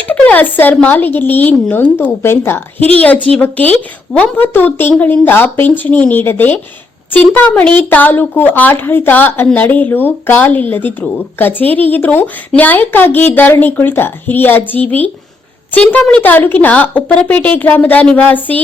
ಕಷ್ಟಗಳ ಸರ್ಮಾಲೆಯಲ್ಲಿ ನೊಂದು ಬೆಂದ ಹಿರಿಯ ಜೀವಕ್ಕೆ ಒಂಬತ್ತು ತಿಂಗಳಿಂದ ಪಿಂಚಣಿ ನೀಡದೆ ಚಿಂತಾಮಣಿ ತಾಲೂಕು ಆಡಳಿತ ನಡೆಯಲು ಕಾಲಿಲ್ಲದಿದ್ರು ಕಚೇರಿ ಎದುರು ನ್ಯಾಯಕ್ಕಾಗಿ ಧರಣಿ ಕುಳಿತ ಹಿರಿಯ ಜೀವಿ. ಚಿಂತಾಮಣಿ ತಾಲೂಕಿನ ಉಪ್ಪರಪೇಟೆ ಗ್ರಾಮದ ನಿವಾಸಿ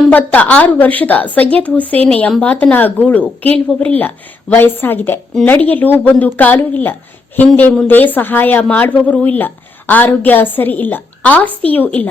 ಎಂಬತ್ತ ಆರು ವರ್ಷದ ಸೈಯದ್ ಹುಸೇನ್ ಎಂಬಾತನ ಗೂಳು ಕೀಳುವವರಿಲ್ಲ. ವಯಸ್ಸಾಗಿದೆ, ನಡೆಯಲು ಒಂದು ಕಾಲು ಇಲ್ಲ. ಹಿಂದೆ ಮುಂದೆ ಸಹಾಯ ಮಾಡುವವರೂ ಇಲ್ಲ. ಆರೋಗ್ಯ ಸರಿ ಇಲ್ಲ, ಆಸ್ತಿಯೂ ಇಲ್ಲ.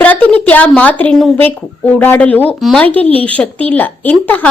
ಪ್ರತಿನಿತ್ಯ ಮಾತ್ರೆ ನುಂಗಬೇಕು, ಓಡಾಡಲು ಮೈಯಲ್ಲಿ ಶಕ್ತಿ ಇಲ್ಲ. ಇಂತಹ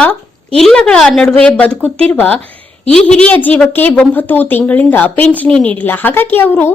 ಇಲ್ಲಗಳ ನಡುವೆ ಬದುಕುತ್ತಿರುವ ಈ ಹಿರಿಯ ಜೀವಕ್ಕೆ ಒಂಬತ್ತು ತಿಂಗಳಿಂದ ಪಿಂಚಣಿ ನೀಡಿಲ್ಲ. ಹಾಗಾಗಿ ಅವರು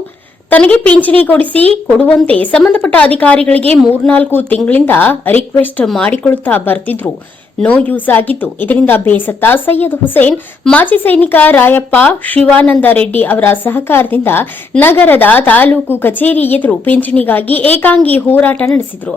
ತನಗೆ ಪಿಂಚಣಿ ಕೊಡಿಸಿ ಕೊಡುವಂತೆ ಸಂಬಂಧಪಟ್ಟ ಅಧಿಕಾರಿಗಳಿಗೆ ಮೂರ್ನಾಲ್ಕು ತಿಂಗಳಿಂದ ರಿಕ್ವೆಸ್ಟ್ ಮಾಡಿಕೊಳ್ಳುತ್ತಾ ಬರ್ತಿದ್ರು. ನೋ ಯೂಸ್ ಆಗಿದ್ದು ಇದರಿಂದ ಬೇಸತ್ತ ಸೈಯದ್ ಹುಸೇನ್, ಮಾಜಿ ಸೈನಿಕ ರಾಯಪ್ಪ, ಶಿವಾನಂದ ರೆಡ್ಡಿ ಅವರ ಸಹಕಾರದಿಂದ ನಗರದ ತಾಲೂಕು ಕಚೇರಿ ಎದುರು ಪಿಂಚಣಿಗಾಗಿ ಏಕಾಂಗಿ ಹೋರಾಟ ನಡೆಸಿದರು.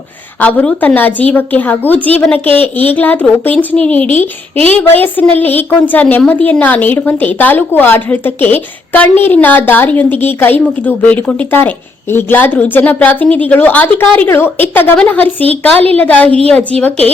ಅವರು ತನ್ನ ಜೀವಕ್ಕೆ ಹಾಗೂ ಜೀವನಕ್ಕೆ ಈಗಲಾದರೂ ಪಿಂಚಣಿ ನೀಡಿ ಇಳಿ ವಯಸ್ಸಿನಲ್ಲಿ ಕೊಂಚ ನೆಮ್ಮದಿಯನ್ನ ನೀಡುವಂತೆ ತಾಲೂಕು ಆಡಳಿತಕ್ಕೆ ಕಣ್ಣೀರಿನ ದಾರಿಯೊಂದಿಗೆ ಕೈ ಮುಗಿದು ಬೇಡಿಕೊಂಡಿದ್ದಾರೆ. ಈಗಲಾದರೂ ಜನಪ್ರತಿನಿಧಿಗಳು, ಅಧಿಕಾರಿಗಳು ಇತ್ತ ಗಮನ ಹರಿಸಿ ಕಾಲಿಲ್ಲದ ಹಿರಿಯ ಜೀವಕ್ಕೆ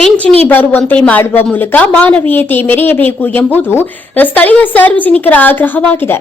ಪಿಂಚಣಿ ಬರುವಂತೆ ಮಾಡುವ ಮೂಲಕ ಮಾನವೀಯತೆ ಮೆರೆಯಬೇಕು ಎಂಬುದು ಸ್ಥಳೀಯ ಸಾರ್ವಜನಿಕರ ಆಗ್ರಹವಾಗಿದೆ.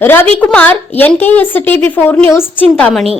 Ravikumar, NKS TV four news, Chintamani.